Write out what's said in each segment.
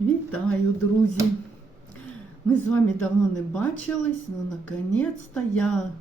Вітаю, друзі! Ми з вами давно не бачились, але наконець-то я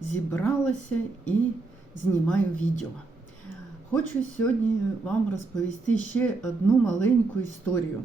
зібралася і знімаю відео. Хочу сьогодні вам розповісти ще одну маленьку історію.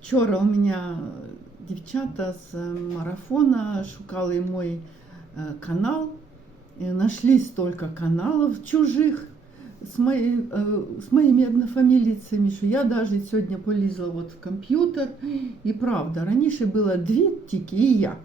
Вчора у мене дівчата з марафона шукали мой э, канал, и нашли столько каналов чужих С, моей, э, с моими однофамилицами, що я даже сьогодні полізла вот в комп'ютер. І правда, раніше було дві тільки і я.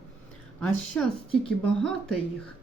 А зараз тільки багато їх.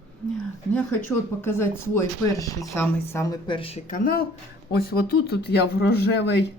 Я хочу от показати свій перший, самий самий перший канал. Ось отут тут я в рожевій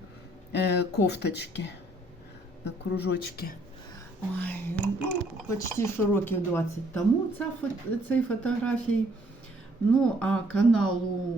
е, кофточці, е, кружочки. Ой, ну, почти що років 20 тому фо- фотографії. Ну, а каналу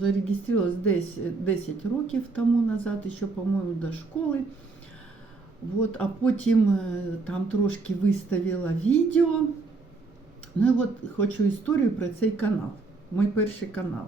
зареєструвалась десь 10 років тому назад, ще, по-моєму, до школи. Вот, а потім е, там трошки виставила відео. Ну і от хочу історію про цей канал. Мой перший канал.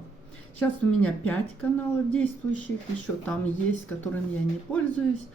Сейчас у меня 5 каналов действующих, еще там есть, которым я не пользуюсь.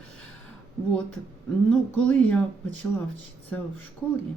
Вот. Ну, коли я почала вчитися в школі,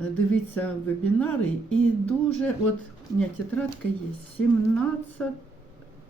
е, дивитися вебінари, і дуже, от у мене тетрадка є, 17,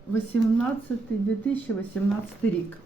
18, 2018 рік.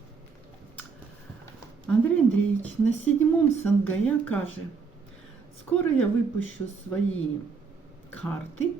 Андрій Андрійович на седьмом Сангая каже, скоро я выпущу свои карты,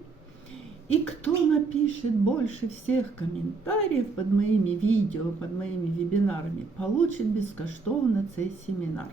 и кто напишет больше всех комментариев под моими видео, под моими вебинарами, получит безкоштовно цей семінар.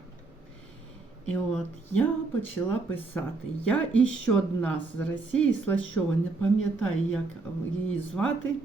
І от я почала писати. Я і ще одна з Росії, Слащова, не пам'ятаю, як її звати.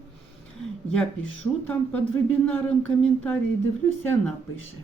Я пишу там під вебінаром коментарі, дивлюся, вона пише.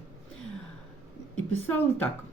І писала так.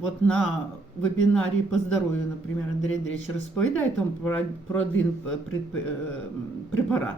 От на вебінарі по здоров'ю, наприклад, Андрій Андрійович розповідає там про, один пред- е, препарат.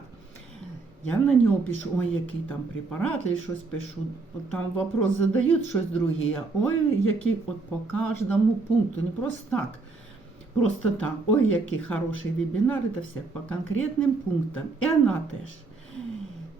Я на нього пишу, ой, який там препарат, і щось пишу. От Там вопрос задають щось друге. Ой, який от по кожному пункту, не просто так. Просто так, ой, який хороший вебінар, це все по конкретним пунктам. І вона теж.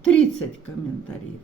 30 коментарів,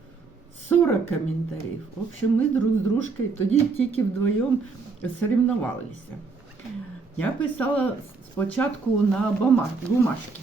40 коментарів. В общем, ми друг з дружкою тоді тільки вдвоєм соревновалися. Я писала спочатку на бумажці.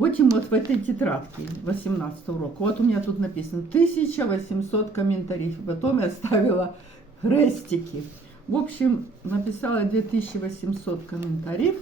Потім от в этой тетрадке 18 року, от у меня тут написано 1800 комментариев. Потом я ставила крестики. В общем, написала 2800 комментариев.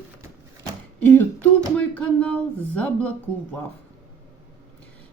І YouTube мой канал заблокував.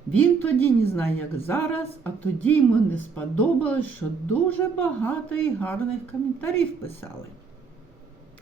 Він тоді не знає, як зараз, а тоді йому не сподобалось, що дуже багато і гарних коментарів писали.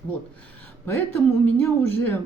Вот. Поэтому у меня уже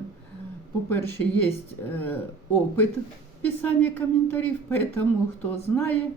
по-перше, є е, опит писання коментарів, поэтому хто знає, е,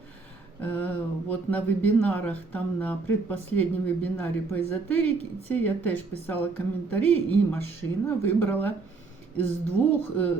вот на вебінарах, там на предпоследнем вебінарі по езотериці я теж писала коментарі, і машина вибрала з двох е,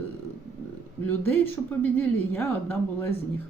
людей, що победили, я одна була з них.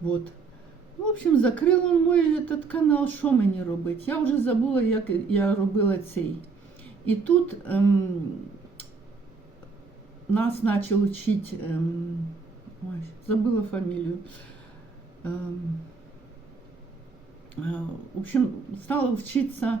Вот. В общем, закрив он мой этот канал, що мені робити? Я вже забула, як я робила цей. І тут ем, нас почав учити, ем, ой, забыла фамилию. Ем, е, в общем, стала вчитися,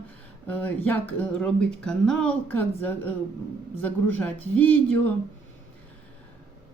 е, як е, робити канал, як за, е, загружати відео.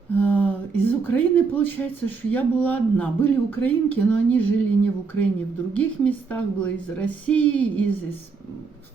Э, Из Украины получается, что я была одна. Были украинки, но они жили не в Украине, в других местах. Была из России, из, из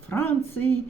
Франции,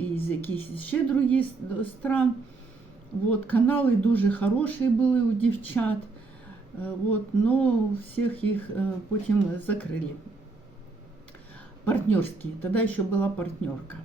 из якихось ще других с- стран. Вот, канали дуже хороші були у дівчат. Е, Вот, но всіх їх е, потім закрили. Партнерські, тоді ще була партнерка.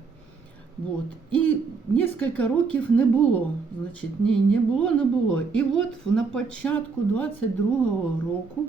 Вот. І несколько років не було. Значить, ні, не було, не було. І от на початку 22-го року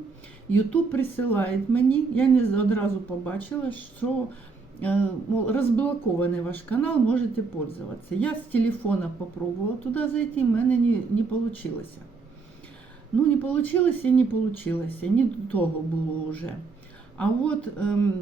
YouTube присилає мені, я не одразу побачила, що е, мол, розблокований ваш канал, можете пользуватися. Я з телефона попробувала туди зайти, в мене не, не вийшло. Ну, не вийшло і не вийшло, не до того було вже. А от ем,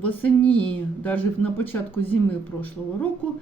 восені, навіть на початку зими прошлого року,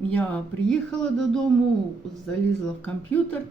я приїхала додому, залізла в комп'ютер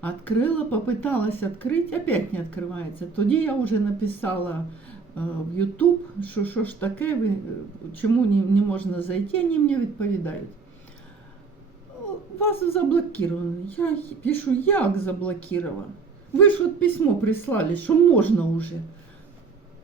Открыла, попыталась открыть, опять не открывается. Тоді я вже написала э, в YouTube, що що ж таке, ви, е, чому не, не можна зайти, вони мені відповідають. Вас заблокировано. Я пишу, як заблокировано? Вы ж вот письмо прислали, что можно уже.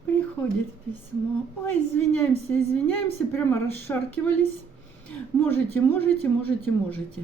Приходит письмо. Ой, извиняемся, извиняемся, прямо расшаркивались. Можете, можете, можете, можете.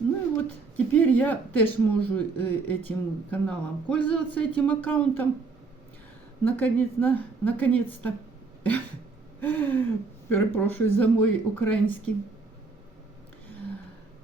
Ну и вот теперь я теж можу э, этим каналом пользоваться, этим аккаунтом. Наконец, на, наконец-то. Перепрошую за мой український.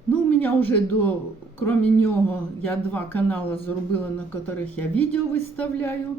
Ну, у меня уже до, кроме нього, я два канала зробила, на которых я видео выставляю.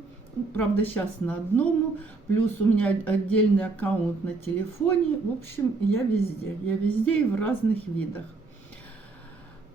Правда, сейчас на одному. Плюс у меня отдельный аккаунт на телефоне. В общем, я везде. Я везде и в разных видах.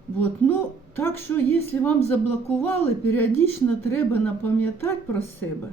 Вот, ну, так що, якщо вам заблокували, періодично треба напам'ятати про себе,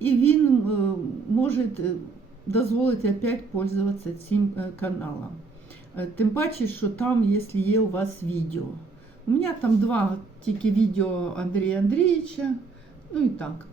і він е, може е, дозволити опять пользуватися цим е, каналом. Тим паче, що там, якщо є у вас відео. У мене там два тільки відео Андрія Андрійовича, ну і так,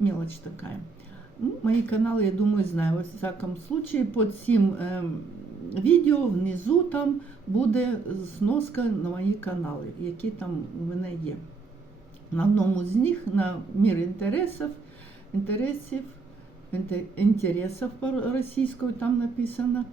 мелочь такая. Ну, Мої канали, я думаю, знаю. Во всякому случае, під цим відео внизу там буде сноска на мої канали, які там у мене є. На одному з них, на мір інтересів, інтересів, інте- інтересів по-російською там написано,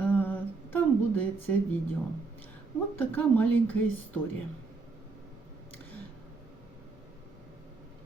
е, там буде це відео. От така маленька історія.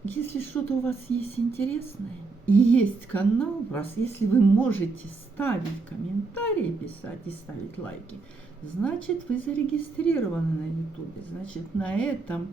Если что-то у вас есть интересное, и есть канал у вас, если вы можете ставить комментарии, писать и ставить лайки, значит вы зарегистрированы на YouTube. Значит на этом э,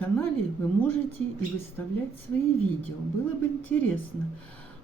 канале вы можете и выставлять свои видео. Было бы интересно,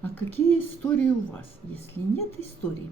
а какие истории у вас? Если нет историй,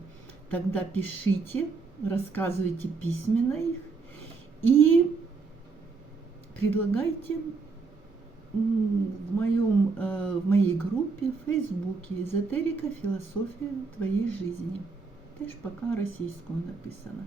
тогда пишите, рассказывайте письменно их и предлагайте м, в, моем, э, в моей группе в Фейсбуке «Езотерика. Філософія твоєї жизни». Теж поки російською написано.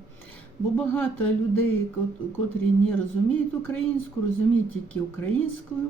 Бо багато людей, котрі не розуміють українську, розуміють тільки українською,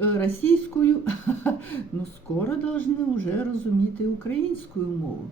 е, російською, ну скоро повинні вже розуміти українську мову.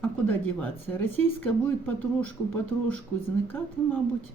А куди діватися? Російська буде потрошку-потрошку зникати, мабуть,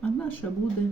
а наша буде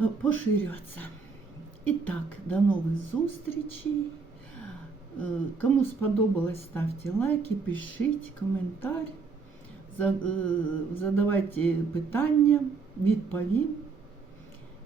е, поширюватися. І так, до нових зустрічей. Е, Кому сподобалось, ставте лайки, пишіть коментар, за- е, задавайте питання, відповім.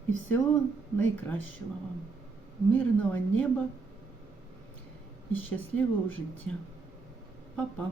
І всього найкращого вам. Мирного неба і щасливого життя. Па-па.